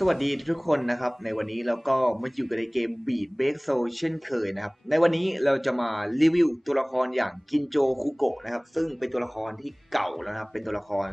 สวัสดีทุกคนนะครับ ในวันนี้เราก็มาอยู่กันในเกม Beat b a k s o เช่นเคยนะครับ ในวันนี้เราจะมารีวิวตัวละครอย่างกินโจคุโกะนะครับ ซึ่งเป็นตัวละครที่เก่าแล้วนะครับ เป็นตัวละคร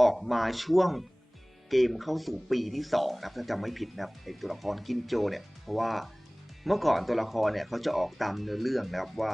ออกมาช่วงเกมเข้าสู่ปีที่2นะครับถ้าจำไม่ผิดนะครับในตัวละครกินโจเนี่ย เพราะว่าเมื่อก่อนตัวละครเนี่ยเขาจะออกตามเนื้อเรื่องนะครับว่า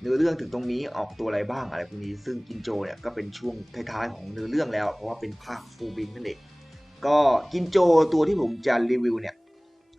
เนื้อเรื่องถึงตรงนี้ออกตัวอะไรบ้างอะไรพวกนี้ ซึ่งกินโจเนี่ยก็เป็นช่วงท้ายๆของเนื้อเรื่องแล้ว เพราะว่าเป็นภาคฟูบิงนั่นเอง ก็กินโจตัวที่ผมจะรีวิวเนี่ย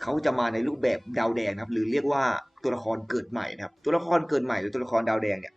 เขาจะมาในรูปแบบดาวแดงนะครับหรือเรียกว่าตัวละครเกิดใหม่นะครับ ตัวละครเกิดใหม่หรือตัวละครดาวแดงเนี่ย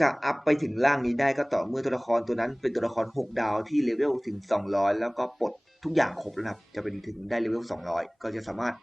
จะอัพไปถึงร่างนี้ได้ก็ต่อเมื่อตัวละครตัวนั้นเป็นตัวละคร 6 ดาวที่เลเวลถึง 200 แล้วก็ปลดทุกอย่างครบแล้วนะครับ จะเป็นถึงได้เลเวล 200 ก็จะสามารถ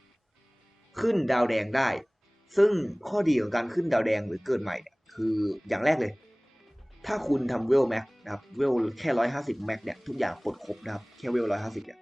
ขึ้นดาวแดงได้ ซึ่งข้อดีของการขึ้นดาวแดงหรือเกิดใหม่เนี่ยคืออย่างแรกเลย ถ้าคุณทำเวลแม็กนะครับ เวลแค่ร้อยห้าสิบแม็กเนี่ย ทุกอย่างปลดครบนะครับ แค่เวลร้อยห้าสิบเนี่ย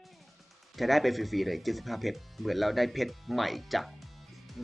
จะได้ไปฟรีๆเลยเจ็ดสิบห้าเพชร เหมือนเราได้เพชรใหม่จาก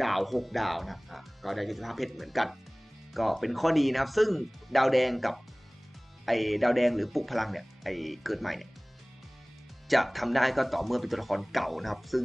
ดาวหกดาวนะครับอะก็ได้เจ็ดสิบห้าเพชรเหมือนกัน ก็เป็นข้อดีนะครับ ซึ่งดาวแดงกับไอ้ดาวแดงหรือปลุกพลังเนี่ย ไอ้เกิดใหม่เนี่ย จะทำได้ก็ต่อเมื่อเป็นตัวละครเก่านะครับ ซึ่ง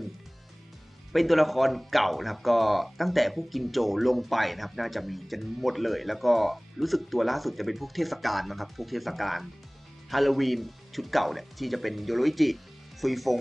เป็นตัวละครเก่านะครับก็ตั้งแต่พวกกินโจลงไปนะครับน่าจะมีจนหมดเลย แล้วก็รู้สึกตัวล่าสุดจะเป็นพวกเทศกาลนะครับพวกเทศกาลฮาโลวีนชุดเก่าเนี่ยที่จะเป็นโยโรอิจิซุยฟง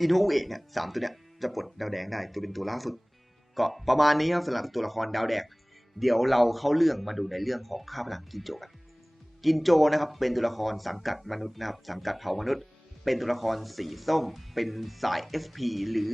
อินโนอุเอะเนี่ยสามตัวเนี่ยจะปลดดาวแดงได้ตัวเป็นตัวล่าสุด ก็ประมาณนี้ครับสำหรับตัวละครดาวแดงเดี๋ยวเราเข้าเรื่องมาดูในเรื่องของค่าพลังกินโจกันกินโจนะครับเป็นตัวละครสังกัดมนุษย์นะครับสังกัดเผ่ามนุษย์ เป็นตัวละครสีส้ม เป็นสาย SP หรือ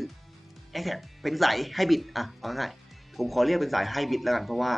a t t a c เป็นสายไฮบริดอะเอาง่ายผมขอเรียกเป็นสายไฮบริดแล้วกัน เพราะว่า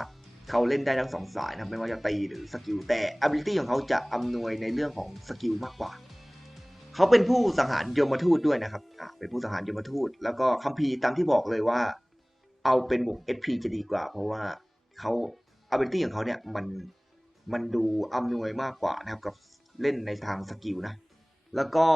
เขาเล่นได้ทั้งสองสายนะไม่ว่าจะตีหรือสกิลแต่ ability ของเขาจะอำนวยในเรื่องของสกิลมากกว่า เขาเป็นผู้สังหารยมทูตด้วยนะครับอะเป็นผู้สังหารยมทูต แล้วก็คัมภีร์ตามที่บอกเลยว่า เอาเป็นบวก SP จะดีกว่า เพราะว่าเขา ability ของเขาเนี่ยมันมันดูอำนวยมากกว่านะครับกับเล่นในทางสกิลนะ แล้วก็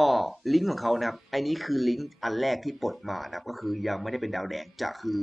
ลิงก์ของเขานะครับไอ้นี้คือลิงก์อันแรกที่ปลดมานะครับ ก็คือยังไม่ได้เป็นดาวแดงจะคือ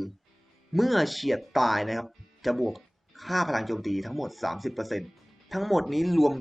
เมื่อเฉียดตายนะครับ จะบวกค่าพลังโจมตีทั้งหมด 30%ทั้งหมดนี้รวม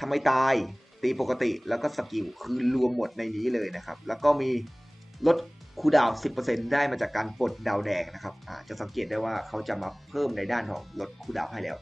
ทำไมตายตีปกติแล้วก็สกิลคือรวมหมดในนี้เลยนะครับ แล้วก็มีลดคูดาวน์10%ได้มาจากการปลดดาวแดงนะครับอ่าจะสังเกตได้ว่าเขาจะมาเพิ่มในด้านของลดคูดาวให้แล้ว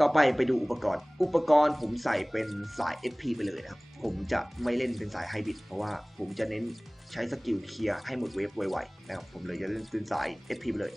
ต่อไปไปดูอุปกรณ์ อุปกรณ์ผมใส่เป็นสาย SP ไปเลยนะครับ ผมจะไม่เล่นเป็นสายไฮบริดเพราะว่าผมจะเน้นใช้สกิลเคลียร์ให้หมดเวฟไวๆนะครับผมเลยจะเล่นเป็นสาย SP ไปเลย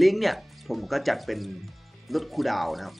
ลิงก์เนี่ยผมก็จัดเป็นลดคูดาวนะครับ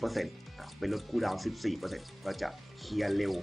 14%อะเป็นลดคูดาวน์14%ก็จะเคลียร์เร็ว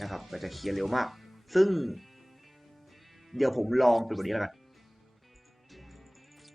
นะครับก็จะเคลียร์เร็วมาก ซึ่ง เดี๋ยวผมลองเป็นแบบนี้แล้วกัน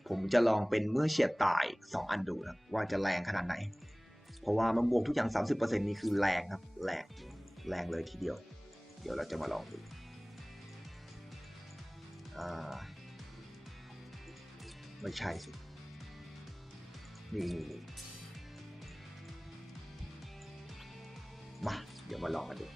ผมจะลองเป็นเมื่อเฉียดตาย 2 อันดูนะว่าจะแรงขนาดไหน เพราะว่ามันบวกทุกอย่าง 30%นี่คือแรงครับ แรง แรงเลยทีเดียว เดี๋ยวเราจะมาลองดูไม่ใช่สินี่มา เดี๋ยวมาลองกันดู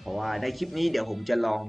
เพราะว่าในคลิปนี้เดี๋ยวผมจะลอง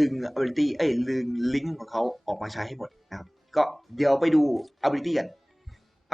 ดึง ability เอ้ยดึงลิงก์ของเขาออกมาใช้ให้หมดนะครับ ก็เดี๋ยวไปดู ability กัน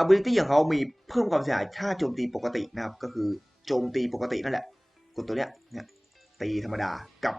ability ของเขามีเพิ่มความเสียหายถ้าโจมตีปกตินะครับ ก็คือโจมตีปกตินั่นแหละ กดตัวเนี้ยเนี่ยตีธรรมดากับ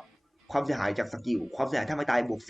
ความเสียหายจากสกิลความเสียหายถ้าไม่ตายบวก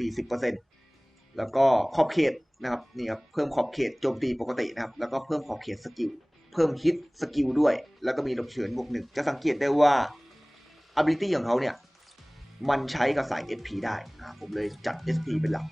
40%แล้วก็ขอบเขตนะครับนี่ครับเพิ่มขอบเขตโจมตีปกตินะครับแล้วก็เพิ่มขอบเขตสกิลเพิ่มฮิตสกิลด้วย แล้วก็มีลบเฉือนบวกหนึ่งจะสังเกตได้ว่า ability ของเขาเนี่ยมันใช้กับสาย SP ได้อ่าผมเลยจัด SP เป็นหลัก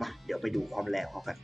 มาเดี๋ยวไปดูความแรงเขากัน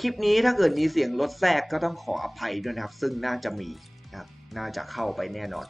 คลิปนี้ถ้าเกิดมีเสียงรถแทรกก็ต้องขออภัยด้วยนะครับ ซึ่งน่าจะมีนะครับน่าจะเข้าไปแน่นอน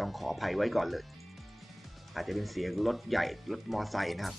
ต้องขออภัยไว้ก่อนเลย อาจจะเป็นเสียงรถใหญ่รถมอไซค์นะครับ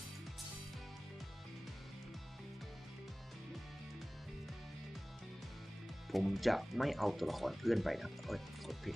ผมจะไม่เอาตัวละครเพื่อนไปนะครับเอ้ยกดผิด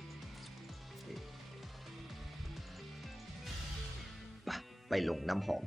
ไปไปลงน้ำหอม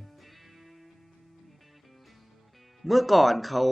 เมื่อก่อนเขา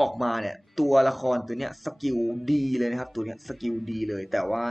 ออกมาเนี่ย ตัวละครตัวเนี้ยสกิลดีเลยนะครับ ตัวเนี้ยสกิลดีเลยแต่ว่า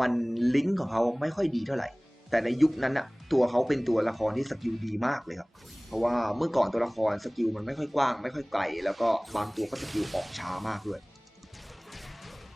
มันลิงก์ของเขาไม่ค่อยดีเท่าไหร่ แต่ในยุคนั้นอะตัวเขาเป็นตัวละครที่สกิลดีมากเลยครับ เพราะว่าเมื่อก่อนตัวละครสกิลมันไม่ค่อยกว้าง ไม่ค่อยไกล แล้วก็บางตัวก็สกิลออกช้ามากด้วย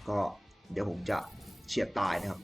ก็เดี๋ยวผมจะเฉียดตายนะครับ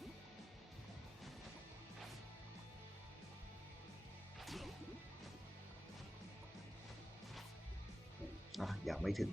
อะยังไม่ถึง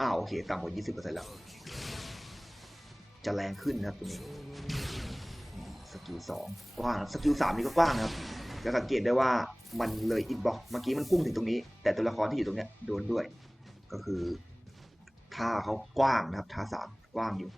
อ้าวโอเคต่ำกว่า 20%แล้ว จะแรงขึ้นนะครับตัวนี้สกิลสองกว้างสกิลสามนี่ก็กว้างนะครับ จะสังเกตได้ว่ามันเลยอินบ็อกเมื่อกี้มันพุ่งถึงตรงนี้ แต่ตัวละครที่อยู่ตรงเนี้ยโดนด้วย ก็คือท่าเขากว้างนะครับท่าสามกว้างอยู่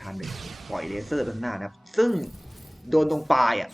ท่าหนึ่งปล่อยเลเซอร์ด้านหน้านะครับ ซึ่งโดนตรงปลายอะ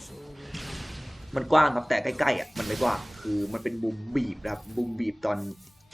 มันกว้างครับแต่ใกล้ๆอะมันไม่กว้างคือมันเป็นบุมบีบนะครับบุมบีบตอน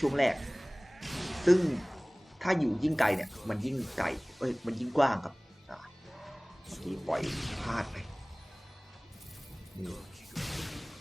ช่วงแรก ซึ่ง ถ้าอยู่ยิ่งไกลเนี่ย มันยิ่งไกลเอ้ยมันยิ่งกว้างครับอ่าเมื่อกี้ปล่อยพลาดไปนี่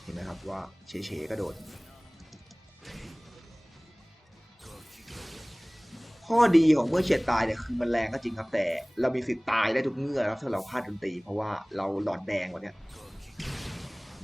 เห็นไหมครับว่าเฉยๆกระโดดข้อดีของเมื่อเฉียดตายเนี่ยคือมันแรงก็จริงครับแต่ เรามีสิทธิ์ตายได้ทุกเมื่อแล้วถ้าเราพลาดดนตรี เพราะว่าเราหลอดแดงว่าเนี้ย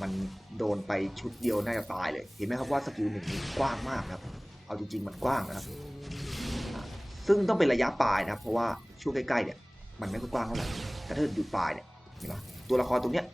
มันโดนไปชุดเดียวน่าจะตายเลย เห็นไหมครับว่าสกิลหนึ่งกว้างมากครับ เอาจริงๆมันกว้างนะครับ ซึ่งต้องเป็นระยะปลายนะครับ เพราะว่าช่วงใกล้ๆเนี่ยมันไม่ค่อยกว้างเท่าไหร่แต่ถ้าอยู่ปลายเนี่ยเห็นไหมตัวละครตรงเนี้ย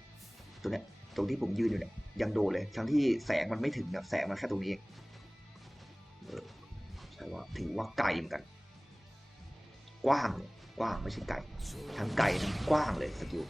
ตัวเนี้ยตรงที่ผมยืนอยู่เนี่ยยังโดนเลยทั้งที่แสงมันไม่ถึงนะแสงมันแค่ตรงนี้เองใช่ว่าถือว่าไกลเหมือนกัน กว้างเลยกว้างไม่ใช่ไกลทั้งไกลทั้งกว้างเลยสกิล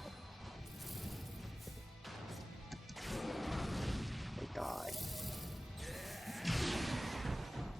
ไม่ตาย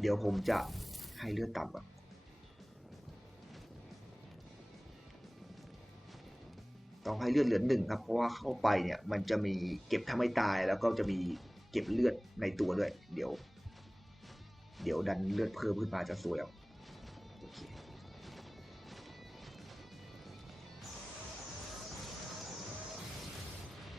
เดี๋ยวผมจะให้เลือดต่ำก่อน ต้องให้เลือดเหลือหนึ่งครับ เพราะว่าเข้าไปเนี่ย มันจะมีเก็บทำให้ตาย แล้วก็จะมีเก็บเลือดในตัวด้วย เดี๋ยว เดี๋ยวดันเลือดเพิ่มขึ้นมาจะสวยเอาโอเค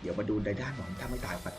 เดี๋ยวมาดูในด้านของถ้าไม่ตายกัน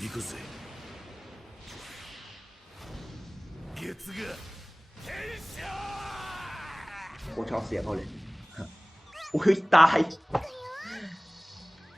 行くぜ月が天使 โคชอบเสียเขาเลยอุ้ยตาย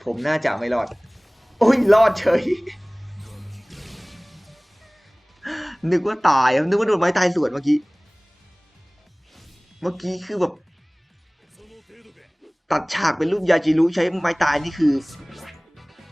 ผมน่าจะไม่รอด อุ้ยรอดเฉย นึกว่าตายนึกว่าโดนไม้ตายสวนเมื่อกี้ เมื่อกี้คือแบบ ตัดฉากเป็นรูปยาจิรุใช้ไม้ตายนี่คือ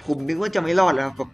ผมนึกว่าจะไม่รอดแล้วแบบ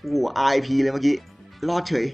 โอ้โหไอพีเลยเมื่อกี้ รอดเฉย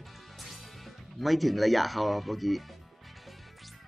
ไม่ถึงระยะเขาเมื่อกี้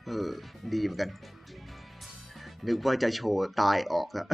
เออ ดีเหมือนกัน นึกว่าจะโชว์ตายออกแล้ว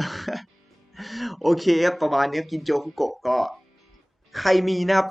โอเคครับประมาณนี้กินโจคุโกะก็ ใครมีนะครับ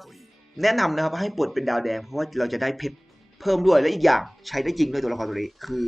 แนะนำนะครับให้ปลดเป็นดาวแดง เพราะว่าเราจะได้เพชรเพิ่มด้วยและอีกอย่างใช้ได้จริงด้วยตัวละครตัวนี้คือ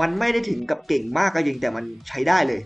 มันไม่ได้ถึงกับเก่งมากก็จริงแต่มันใช้ได้เลย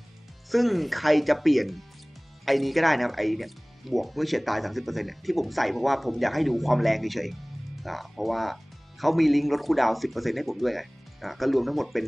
ซึ่งใครจะเปลี่ยนไอ้นี้ก็ได้นะครับไอ้เนี่ยบวกเมื่อเฉียดตาย 30%เนี่ยที่ผมใส่เพราะว่าผมอยากให้ดูความแรงเฉยๆอ่าเพราะว่าเขามีลิงก์ลดคูลดาวน์10%ให้ผมด้วยไงอ่าก็รวมทั้งหมดเป็น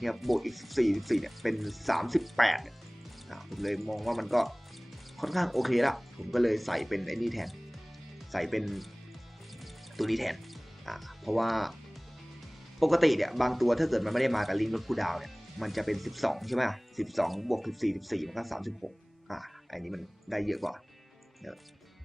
เนี่ยบวกอีก 14 14เนี่ยเป็น 38เนี่ยผมเลยมองว่ามันก็ค่อนข้างโอเคละผมก็เลยใส่เป็นไอ้นี่แทน ใส่เป็นตัวนี้แทนอ่าเพราะว่าปกติเนี่ยบางตัวถ้าเกิดมันไม่ได้มากับลิงก์ลดคูลดาวเนี่ยมันจะเป็น 12 ใช่ไหม12บวก14 14มันก็36อ่าอันนี้มันได้เยอะกว่าเ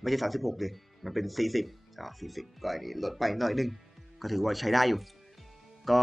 ไม่ใช่36เลยมันเป็น40อ่า40ก็อันนี้ลดไปหน่อยนึง ก็ถือว่าใช้ได้อยู่ ก็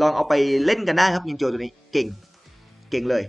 ลองเอาไปเล่นกันได้ครับยิงโจตัวนี้เก่งเก่งเลย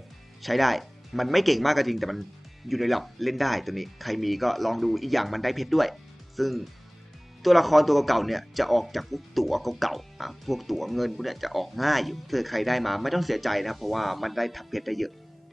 ใช้ได้ มันไม่เก่งมากก็จริงแต่มันอยู่ในระดับเล่นได้ตัวนี้ ใครมีก็ลองดูอีกอย่างมันได้เพชรด้วย ซึ่งตัวละครตัวเก่าๆเนี่ยจะออกจากพวกตั๋วเก่าๆอะพวกตั๋วเงินพวกเนี้ยจะออกง่ายอยู่ถ้าใครได้มาไม่ต้องเสียใจนะเพราะว่ามันได้ทับเพชรได้เยอะ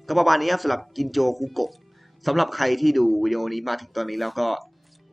ก็ประมาณนี้ครับสำหรับกินโจคุโกะสำหรับใครที่ดูวิดีโอนี้มาถึงตอนนี้แล้วก็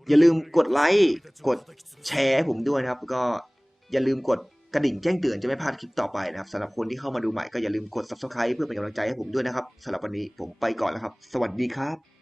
อย่าลืมกดไลค์กดแชร์ให้ผมด้วยนะครับ ก็อย่าลืมกด ระดิ่งแจ้งเตือนจะไม่พลาดคลิปต่อไปนะครับสำหรับคนที่เข้ามาดูใหม่ก็อย่าลืมกด subscribe เพื่อเป็นกำลังใจให้ผมด้วยนะครับสำหรับวันนี้ผมไปก่อนแล้วครับ สวัสดีครับ